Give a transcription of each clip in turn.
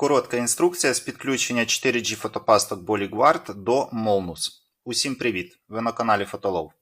Коротка інструкція з підключення 4G фотопасток BodyGuard до Molnus. Усім привіт! Ви на каналі Фотолов.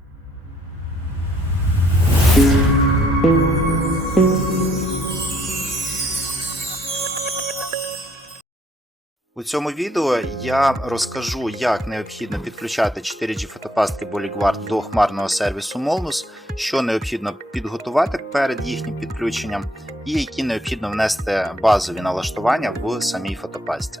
Цьому відео я розкажу, як необхідно підключати 4G фотопастки BodyGuard до хмарного сервісу Molnus, що необхідно підготувати перед їхнім підключенням, і які необхідно внести базові налаштування в самій фотопасті.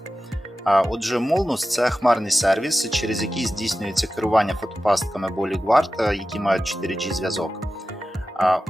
Отже, Molnus – це хмарний сервіс, через який здійснюється керування фотопастками BodyGuard, які мають 4G зв'язок.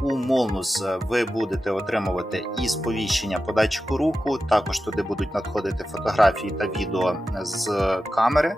У Molnus ви будете отримувати і сповіщення по датчику руху, також туди будуть надходити фотографії та відео з камери,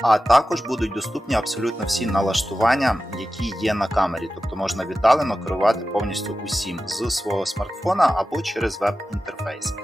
а також будуть доступні абсолютно всі налаштування, які є на камері, тобто можна віддалено керувати повністю усім з свого смартфона або через веб-інтерфейс.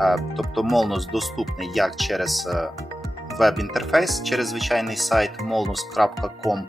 Е, Тобто Molnus доступний як через е, веб-інтерфейс, через звичайний сайт molnus.com,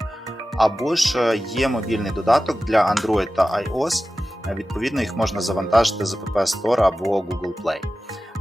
або ж е, є мобільний додаток для Android та iOS. Е, Відповідно, їх можна завантажити з App Store або Google Play.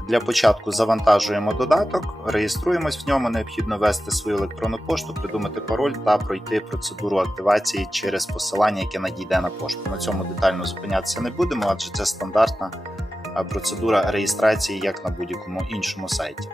Для початку завантажуємо додаток, реєструємось в ньому. Необхідно ввести свою електронну пошту, придумати пароль та пройти процедуру активації через посилання, яке надійде на пошту. На цьому детально зупинятися не будемо, адже це стандартна процедура реєстрації, як на будь-якому іншому сайті.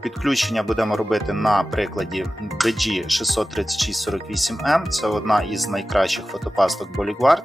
Підключення будемо робити на прикладі BG 63648M. Це одна із найкращих фотопасток BodyGuard.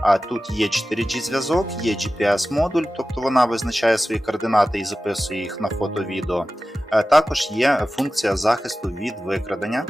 А тут є 4G зв'язок, є GPS-модуль, тобто вона визначає свої координати і записує їх на фото-відео. Е, Також є функція захисту від викрадення.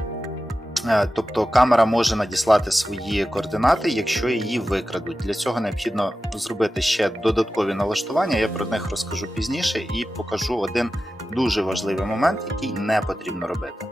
Е, Тобто камера може надіслати свої координати, якщо її викрадуть. Для цього необхідно зробити ще додаткові налаштування. Я про них розкажу пізніше і покажу один дуже важливий момент, який не потрібно робити.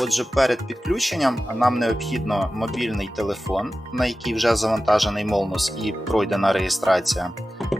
Отже, перед підключенням нам необхідно мобільний телефон, на який вже завантажений Molnus і пройдена реєстрація.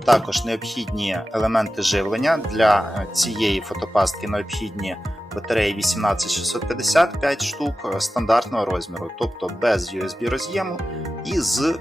Також необхідні елементи живлення для цієї фотопастки необхідні батареї 18655 штук стандартного розміру, тобто без USB роз'єму і з е,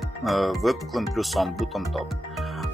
випуклим плюсом бутом топ.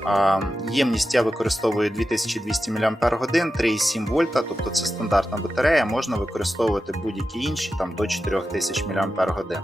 А, Ємність я використовую 2200 мАч, 3,7 вольта, тобто це стандартна батарея, можна використовувати будь-які інші там до 4000 мАч.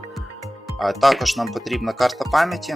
Також нам потрібна карта пам'яті.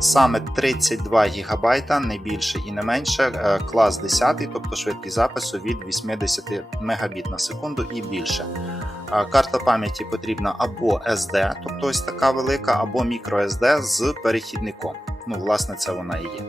Саме 32 ГБ, не більше і не менше, е, клас 10, тобто швидкість запису від 80 Мбіт на секунду і більше. Карта пам'яті потрібна або SD, тобто ось така велика, або microSD з перехідником. Ну, власне, це вона і є.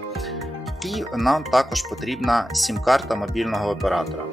І нам також потрібна сім-карта мобільного оператора.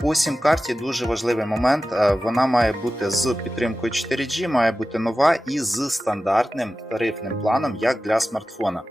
По сім-карті дуже важливий момент. е, Вона має бути з підтримкою 4G, має бути нова і з стандартним тарифним планом, як для смартфона.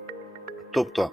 Тобто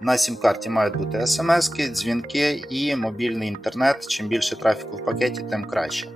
на сім-карті мають бути смс, дзвінки і мобільний інтернет. Чим більше трафіку в пакеті, тим краще.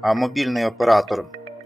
А мобільний оператор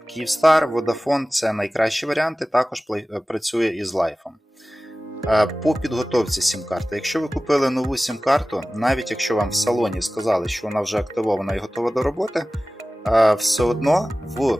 Kyivstar, Vodafone це найкращі варіанти, також працює із лайфом. Е, По підготовці сім-карти. Якщо ви купили нову сім-карту, навіть якщо вам в салоні сказали, що вона вже активована і готова до роботи, е, все одно в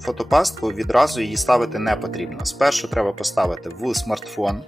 фотопастку відразу її ставити не потрібно. Спершу треба поставити в смартфон,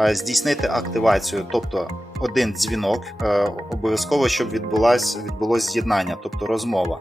е, здійснити активацію, тобто один дзвінок, обов'язково, щоб відбулось з'єднання, тобто розмова.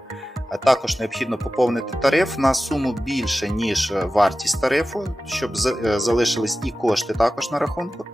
Також необхідно поповнити тариф на суму більше, ніж е, вартість тарифу, щоб е, залишились і кошти також на рахунку.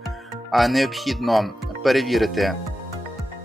А необхідно перевірити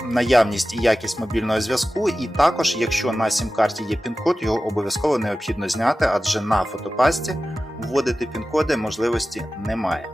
наявність і якість мобільного зв'язку. І також, якщо на сім-карті є пін-код, його обов'язково необхідно зняти, адже на фотопасті вводити пін-коди можливості немає.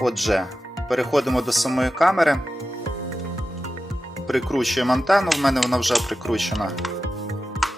Отже, переходимо до самої камери прикручуємо антенну, в мене вона вже прикручена.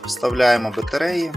Вставляємо батареї.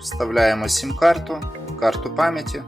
Вставляємо сім-карту, карту пам'яті.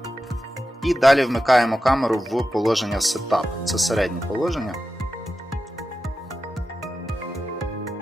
І далі вмикаємо камеру в положення Setup. Це середнє положення.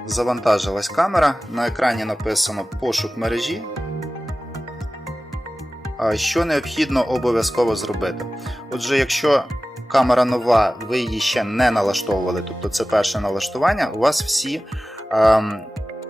Завантажилась камера. На екрані написано пошук мережі. Що необхідно обов'язково зробити? Отже, якщо камера нова, ви її ще не налаштовували, тобто це перше налаштування, у вас всі ем,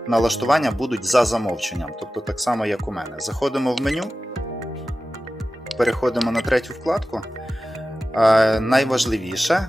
налаштування будуть за замовченням, тобто так само, як у мене. Заходимо в меню, переходимо на третю вкладку. Е, найважливіше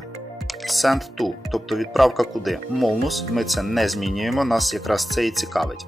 Send to, тобто відправка куди? Молнус. Ми це не змінюємо, нас якраз це і цікавить.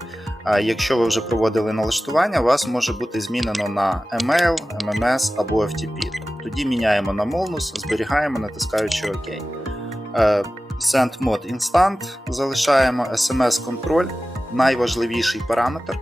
Якщо ви вже проводили налаштування, вас може бути змінено на email, MMS або FTP. Тоді міняємо на Molnus, зберігаємо, натискаючи ОК. Е, Send Mode Instant залишаємо, SMS контроль найважливіший параметр.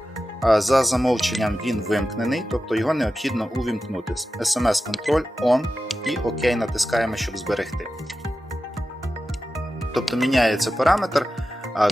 За замовченням він вимкнений, тобто його необхідно увімкнути. SMS контроль ON і ОК натискаємо, щоб зберегти. Тобто міняється параметр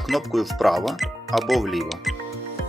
кнопкою вправо або вліво.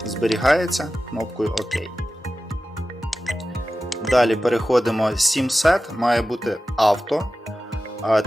Зберігається кнопкою ОК. Далі переходимо SIM Set, має бути авто.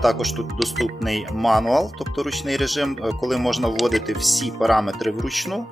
Також тут доступний мануал, тобто ручний режим, е, коли можна вводити всі параметри вручну,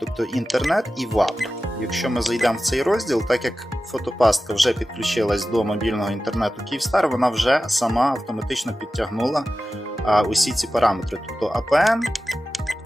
тобто інтернет і ВАП. Якщо ми зайдемо в цей розділ, так як фотопастка вже підключилась до мобільного інтернету Kyivstar, вона вже сама автоматично підтягнула усі ці параметри. Тобто APN,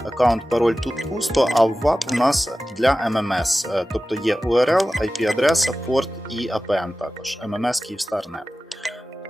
аккаунт, пароль тут пусто, а ВАП у нас для MMS. Е, Тобто є URL, IP-адреса, порт і APN також. MMS Kyivstar.net.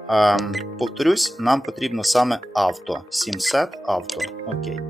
Ем, Повторюсь, нам потрібно саме авто. SimSet авто. Окей.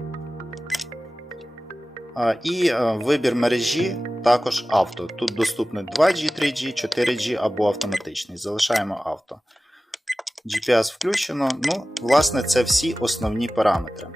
Е, І е, вибір мережі також авто. Тут доступно 2G, 3G, 4G або автоматичний. Залишаємо авто. GPS включено. Ну, власне, це всі основні параметри.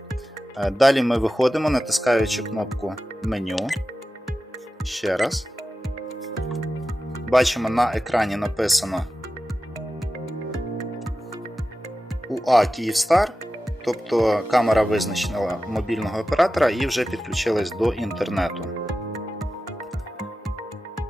Е, Далі ми виходимо, натискаючи кнопку меню. Ще раз. Бачимо на екрані написано UA Kyivstar, тобто камера визначила мобільного оператора і вже підключилась до інтернету.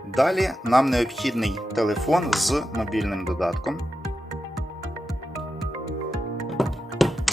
Далі нам необхідний телефон з мобільним додатком.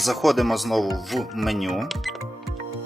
Заходимо знову в меню,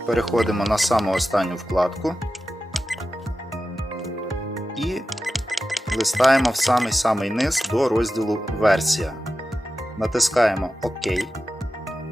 переходимо на саму останню вкладку і листаємо в самий-самий низ до розділу Версія. Натискаємо ОК.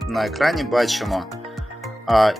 На екрані бачимо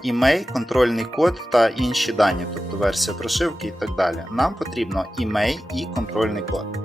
імей, контрольний код та інші дані, тобто версія прошивки і так далі. Нам потрібно імей і контрольний код.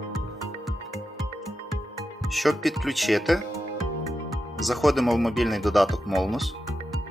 Щоб підключити, заходимо в мобільний додаток Molnus,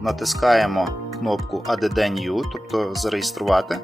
натискаємо кнопку ADD New, тобто зареєструвати.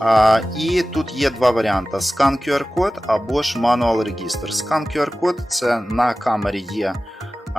А, І тут є два варіанти: Scan QR-код або ж Manual Register. Scan QR-код це на камері є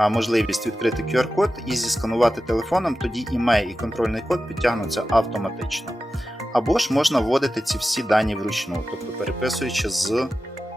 можливість відкрити QR-код і зісканувати телефоном, тоді імей і контрольний код підтягнуться автоматично. Або ж можна вводити ці всі дані вручну, тобто переписуючи з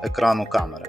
екрану камери.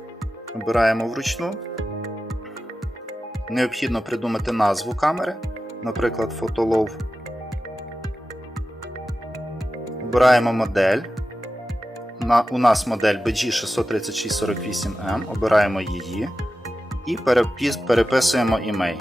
Обираємо вручну. Необхідно придумати назву камери, наприклад, Photolove. Обираємо модель. У нас модель BG63648M, обираємо її і переписуємо імей.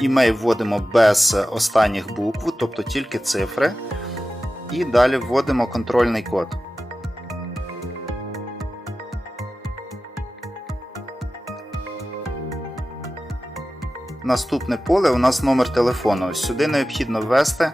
Імей вводимо без останніх букв, тобто тільки цифри. І далі вводимо контрольний код. Наступне поле у нас номер телефону. Сюди необхідно ввести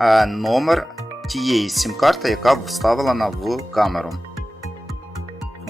е, номер тієї сім-карти, яка вставлена в камеру.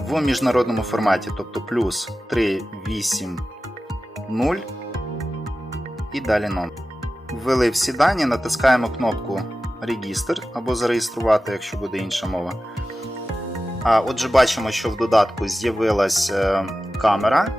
В міжнародному форматі, тобто плюс 380 і далі номер. Ввели всі дані, натискаємо кнопку Регістр або зареєструвати, якщо буде інша мова. А, Отже, бачимо, що в додатку з'явилась е, камера,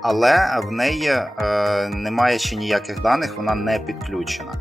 але в неї е, немає ще ніяких даних, вона не підключена.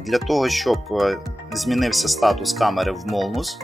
Для того, щоб е, змінився статус камери в Molnus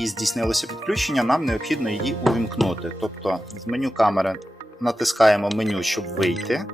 і здійснилося підключення, нам необхідно її увімкнути. Тобто в меню камери натискаємо меню, щоб вийти.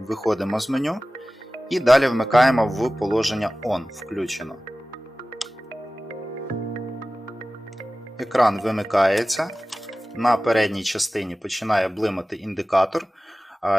Виходимо з меню. І далі вмикаємо в положення ON включено. Екран вимикається. На передній частині починає блимати індикатор.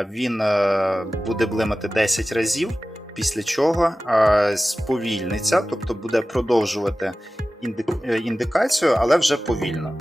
Він е, буде блимати 10 разів, після чого е, сповільниться, тобто буде продовжувати е, індикацію, але вже повільно.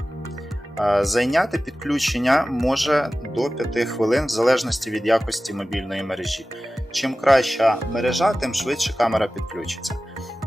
Зайняти підключення може до 5 хвилин в залежності від якості мобільної мережі. Чим краща мережа, тим швидше камера підключиться.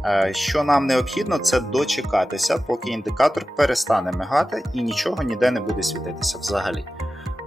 Е, Що нам необхідно, це дочекатися, поки індикатор перестане мигати і нічого ніде не буде світитися взагалі.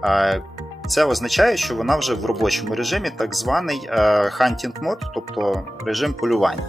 Е, Це означає, що вона вже в робочому режимі, так званий е, hunting мод, тобто режим полювання.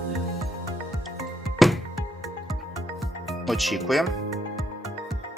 Очікуємо.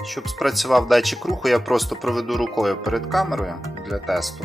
Щоб спрацював датчик руху, я просто проведу рукою перед камерою для тесту.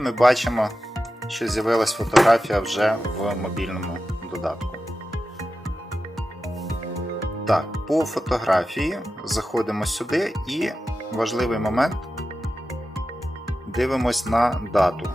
Ми бачимо, що з'явилась фотографія вже в мобільному додатку. Так, по фотографії заходимо сюди і важливий момент дивимось на дату.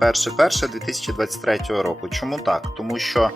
1.1.2023 року. Чому так? Тому що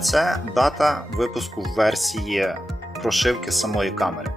це дата випуску версії прошивки самої камери.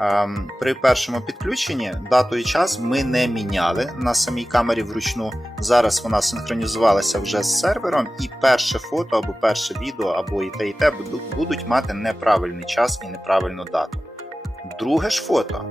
Ем, При першому підключенні дату і час ми не міняли на самій камері вручну. Зараз вона синхронізувалася вже з сервером, і перше фото або перше відео, або і те, і те будуть мати неправильний час і неправильну дату. Друге ж фото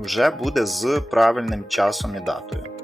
вже буде з правильним часом і датою.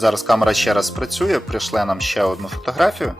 Зараз камера ще раз працює, прийшла нам ще одну фотографію.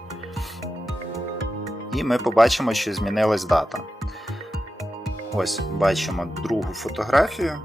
І ми побачимо, що змінилась дата. Ось бачимо другу фотографію.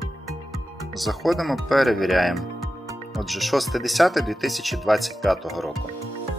Заходимо, перевіряємо. Отже, 6.10.2025 року.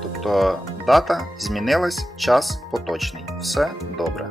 Тобто дата змінилась, час поточний. Все добре.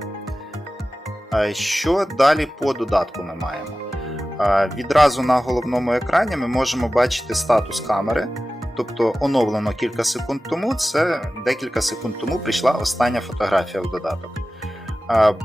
А Що далі по додатку ми маємо? Відразу на головному екрані ми можемо бачити статус камери. Тобто оновлено кілька секунд тому, це декілька секунд тому прийшла остання фотографія в додаток.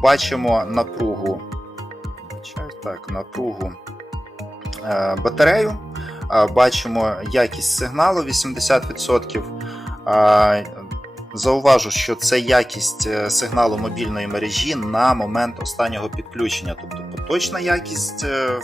Бачимо напругу, так, напругу е, батарею, бачимо якість сигналу 80%. Зауважу, що це якість е, сигналу мобільної мережі на момент останнього підключення. Тобто поточна якість е,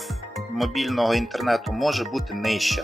мобільного інтернету може бути нижча,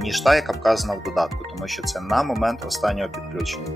ніж та, яка вказана в додатку, тому що це на момент останнього підключення.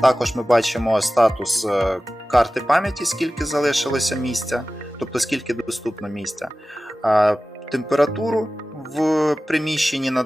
Також ми бачимо статус е, карти пам'яті, скільки залишилося місця, тобто скільки доступно місця, температуру в приміщенні на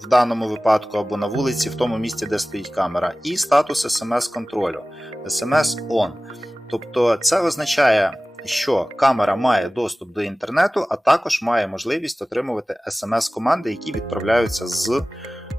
в даному випадку або на вулиці, в тому місці, де стоїть камера, і статус смс-контролю SMS ON. Тобто це означає, що камера має доступ до інтернету, а також має можливість отримувати смс-команди, які відправляються з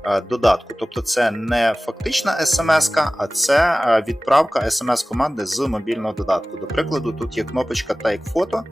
е, додатку. Тобто це не фактична смс, а це е, відправка смс-команди з мобільного додатку. До прикладу, тут є кнопочка Take Photo.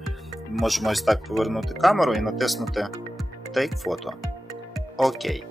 Можемо ось так повернути камеру і натиснути Take Photo. Окей.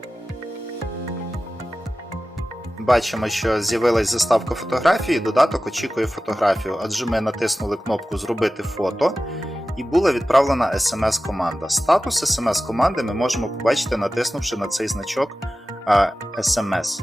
Бачимо, що з'явилась заставка фотографії, додаток очікує фотографію, адже ми натиснули кнопку Зробити фото і була відправлена смс-команда. Статус смс-команди ми можемо побачити, натиснувши на цей значок SMS.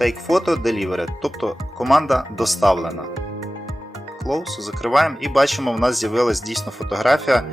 Take Photo Delivered, тобто команда доставлена. Close, закриваємо і бачимо, в нас з'явилась дійсно фотографія,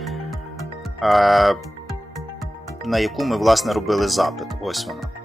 на яку ми власне робили запит. Ось вона.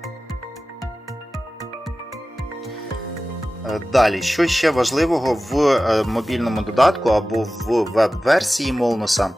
Далі, що ще важливого в е, мобільному додатку або в веб-версії Молнуса,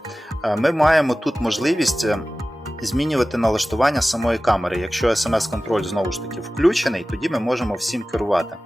Е, ми маємо тут можливість е, змінювати налаштування самої камери. Якщо смс-контроль знову ж таки включений, тоді ми можемо всім керувати.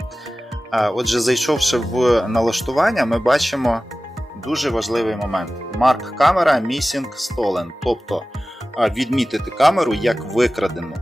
Отже, зайшовши в налаштування, ми бачимо дуже важливий момент: Mark камера Missing Stolen, тобто відмітити камеру як викрадену.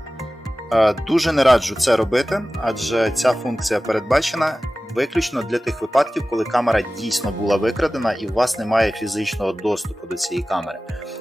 Е, Дуже не раджу це робити, адже ця функція передбачена виключно для тих випадків, коли камера дійсно була викрадена і у вас немає фізичного доступу до цієї камери.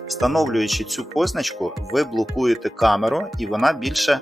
Встановлюючи цю позначку, ви блокуєте камеру і вона більше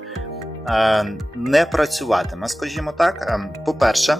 е, не працюватиме, скажімо так. Е, По-перше,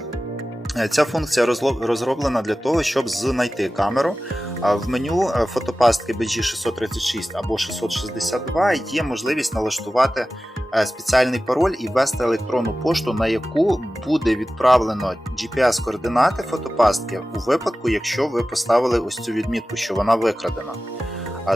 ця функція розроблена для того, щоб знайти камеру. В меню е, фотопастки BG636 або 662 є можливість налаштувати е, спеціальний пароль і ввести електронну пошту, на яку буде відправлено GPS-координати фотопастки у випадку, якщо ви поставили ось цю відмітку, що вона викрадена.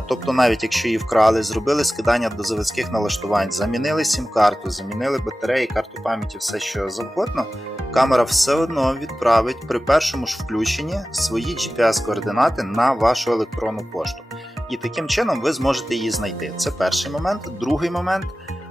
Тобто, навіть якщо її вкрали, зробили скидання до заводських налаштувань, замінили сім-карту, замінили батареї, карту пам'яті, все що завгодно, камера все одно відправить при першому ж включенні свої GPS-координати на вашу електронну пошту. І таким чином ви зможете її знайти. Це перший момент. Другий момент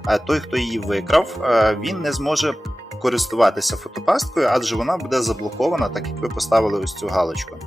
е, той, хто її викрав, е, він не зможе користуватися фотопасткою, адже вона буде заблокована, так як ви поставили ось цю галочку.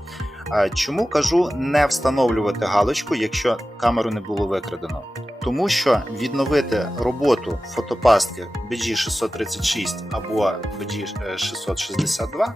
Е, Чому кажу не встановлювати галочку, якщо камеру не було викрадено? Тому що відновити роботу фотопастки BG636 або BG662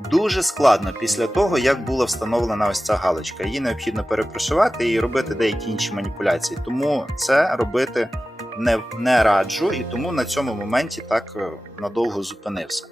дуже складно після того, як була встановлена ось ця галочка. Її необхідно перепрошивати і робити деякі інші маніпуляції. Тому це робити не, не раджу, і тому на цьому моменті так е, надовго зупинився.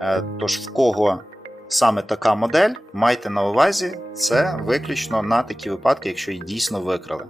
Е, Тож, в кого саме така модель, майте на увазі, це виключно на такі випадки, якщо її дійсно викрали.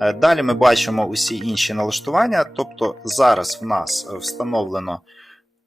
Е, Далі ми бачимо усі інші налаштування. Тобто зараз в нас встановлено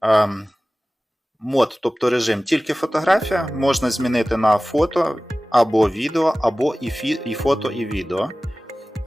ем, мод, тобто режим тільки фотографія, можна змінити на фото або відео, або і, фі, і фото, і відео.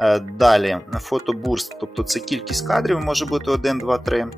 Е, Далі фотобурст, тобто це кількість кадрів, може бути 1, 2, 3.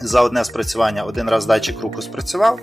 За одне спрацювання один раз датчик руху спрацював,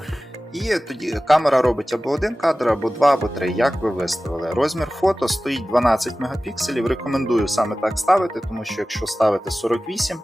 і тоді камера робить або один кадр, або два, або три, як ви виставили. Розмір фото стоїть 12 мегапікселів. Рекомендую саме так ставити, тому що якщо ставити 48,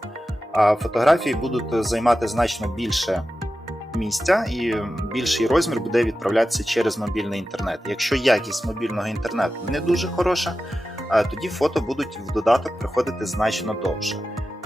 фотографії будуть займати значно більше місця і більший розмір буде відправлятися через мобільний інтернет. Якщо якість мобільного інтернету не дуже хороша, тоді фото будуть в додаток приходити значно довше.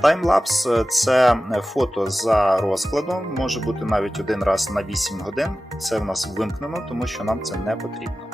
Таймлапс це фото за розкладом, може бути навіть один раз на 8 годин. Це в нас вимкнено, тому що нам це не потрібно.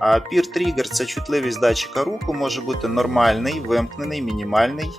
А Trigger це чутливість датчика руху, може бути нормальний, вимкнений, мінімальний,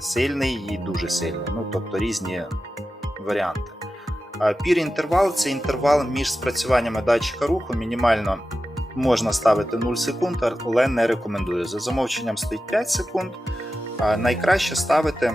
сильний і дуже сильний. Ну, тобто різні варіанти. Peer інтервал це інтервал між спрацюваннями датчика руху. Мінімально можна ставити 0 секунд, але не рекомендую. За замовченням стоїть 5 секунд. Найкраще ставити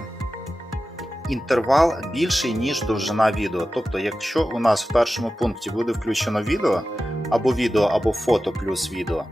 інтервал більший, ніж довжина відео. Тобто, якщо у нас в першому пункті буде включено відео, або відео, або фото плюс відео,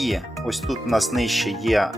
і ось тут у нас нижче є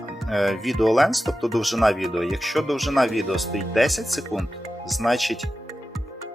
відеоленс, тобто довжина відео. Якщо довжина відео стоїть 10 секунд, значить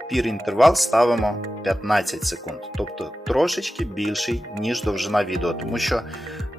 пір інтервал ставимо 15 секунд, тобто трошечки більший, ніж довжина відео, тому що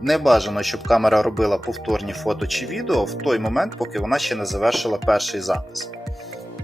не бажано, щоб камера робила повторні фото чи відео в той момент, поки вона ще не завершила перший запис.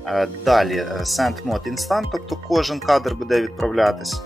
Е, Далі Send Mode Instant, тобто кожен кадр буде відправлятись.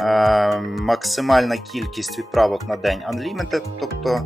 Е, Максимальна кількість відправок на день Unlimited, тобто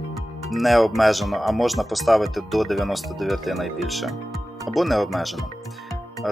не обмежено, а можна поставити до 99 найбільше, або не обмежено.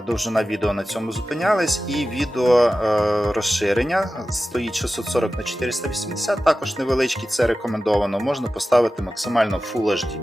Довжина відео на цьому зупинялись, і відео е, розширення стоїть 640 на 480, також невеличкий, це рекомендовано. Можна поставити максимально Full HD.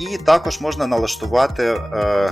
І також можна налаштувати е,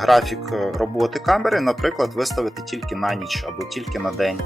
графік роботи камери, наприклад, виставити тільки на ніч або тільки на день.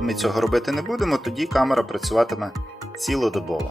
Ми цього робити не будемо, тоді камера працюватиме цілодобово.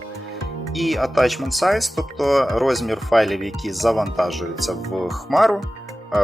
І attachment size, тобто розмір файлів, які завантажуються в хмару,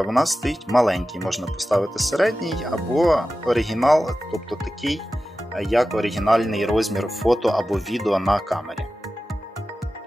в нас стоїть маленький, можна поставити середній або оригінал, тобто такий, як оригінальний розмір фото або відео на камері.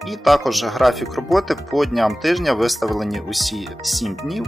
І також графік роботи по дням тижня виставлені усі 7 днів.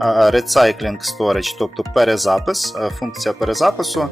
Recycling Storage, тобто перезапис, функція перезапису.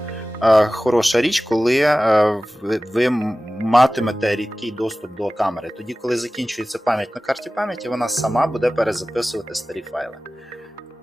Хороша річ, коли ви матимете рідкий доступ до камери. Тоді, коли закінчується пам'ять на карті пам'яті, вона сама буде перезаписувати старі файли.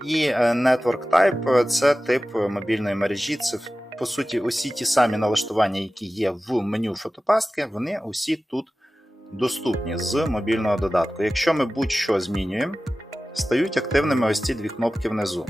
І Network Type це тип мобільної мережі. Це по суті усі ті самі налаштування, які є в меню фотопастки, вони усі тут доступні з мобільного додатку. Якщо ми будь-що змінюємо, стають активними ось ці дві кнопки внизу.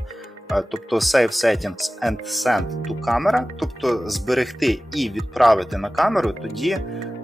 Тобто Save Settings and Send to Camera, тобто зберегти і відправити на камеру, тоді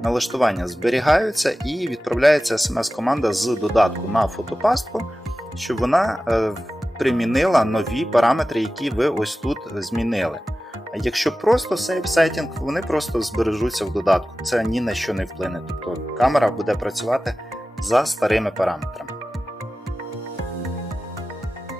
налаштування зберігаються і відправляється смс-команда з додатку на фотопастку, щоб вона примінила нові параметри, які ви ось тут змінили. Якщо просто Save Setting, вони просто збережуться в додатку. Це ні на що не вплине. Тобто камера буде працювати за старими параметрами.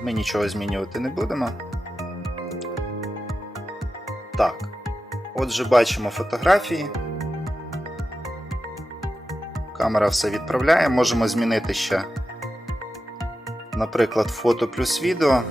Ми нічого змінювати не будемо. Так. Отже, бачимо фотографії. Камера все відправляє. Можемо змінити ще наприклад, фото плюс відео.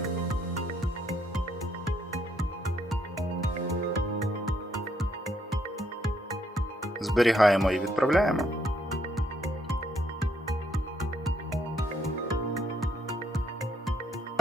Зберігаємо і відправляємо.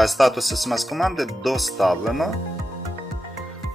Статус смс-команди доставлено.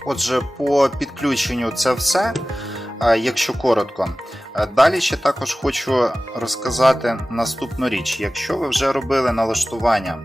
Отже, по підключенню це все. Якщо коротко. Далі ще також хочу розказати наступну річ. Якщо ви вже робили налаштування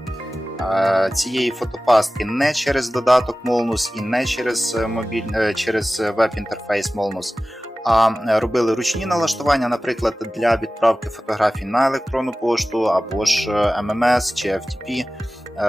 цієї фотопастки не через додаток Molnus і не через, е, мобіль... е, через веб-інтерфейс Molnus, а е, робили ручні налаштування, наприклад, для відправки фотографій на електронну пошту або ж е, MMS чи FTP, е,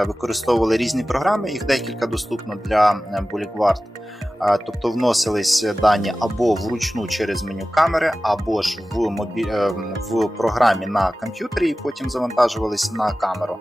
використовували різні програми, їх декілька доступно для е, Тобто вносились дані або вручну через меню камери, або ж в мобі... е, в програмі на комп'ютері, і потім завантажувалися на камеру.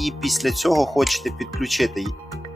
І після цього хочете підключити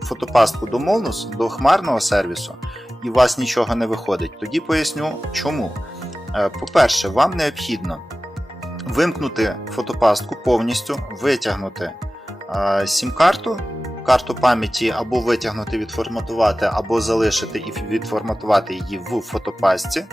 фотопастку до Molnus, до хмарного сервісу, і у вас нічого не виходить. Тоді поясню, чому. Е, По-перше, вам необхідно вимкнути фотопастку повністю, витягнути е, сім-карту карту пам'яті або витягнути, відформатувати, або залишити і відформатувати її в фотопастці.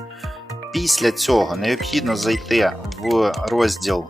Після цього необхідно зайти в розділ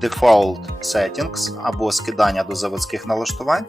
Default Settings або скидання до заводських налаштувань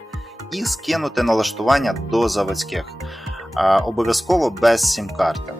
і скинути налаштування до заводських. Е, Обов'язково без сім-карти.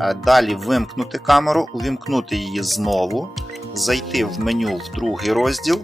Е, Далі вимкнути камеру, увімкнути її знову, зайти в меню в другий розділ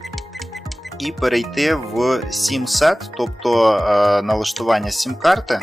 і перейти в SIM-Set, тобто е, налаштування SIM-карти,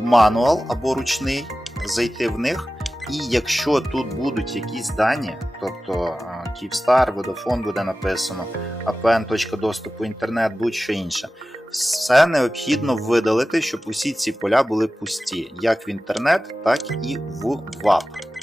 мануал або ручний, зайти в них. І якщо тут будуть якісь дані, тобто е, Kyivstar, Vodafone буде написано, APN, точка доступу, інтернет, будь-що інше, все необхідно видалити, щоб усі ці поля були пусті, як в інтернет, так і в WAP.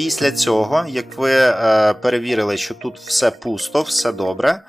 Після цього, як ви е, перевірили, що тут все пусто, все добре,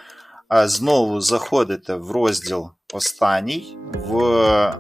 е, знову заходите в розділ останній, в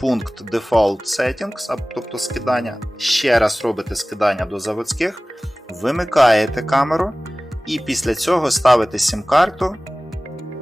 пункт Default Settings, тобто скидання. Ще раз робите скидання до заводських, вимикаєте камеру, і після цього ставите сім-карту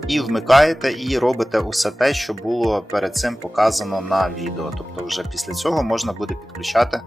і вмикаєте, і робите усе те, що було перед цим показано на відео. Тобто, вже після цього можна буде підключати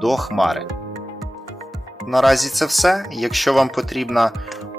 до хмари. Наразі це все. Якщо вам потрібна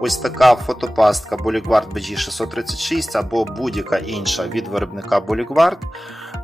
ось така фотопастка BodyGuard BG636 або будь-яка інша від виробника BodyGuard,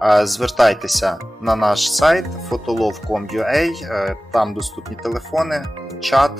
е, звертайтеся на наш сайт fotolov.com.ua, е, там доступні телефони, чат,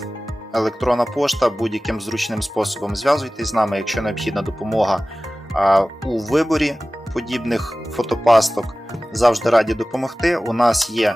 електронна пошта, будь-яким зручним способом зв'язуйтесь з нами, якщо необхідна допомога е, у виборі подібних фотопасток. Завжди раді допомогти. У нас є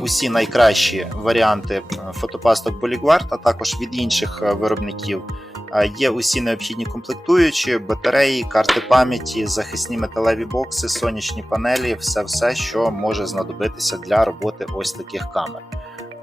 усі найкращі варіанти е, фотопасток Polyguard, а також від інших е, виробників. Е, Є усі необхідні комплектуючі, батареї, карти пам'яті, захисні металеві бокси, сонячні панелі, все, все, що може знадобитися для роботи ось таких камер.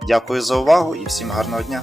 Дякую за увагу і всім гарного дня!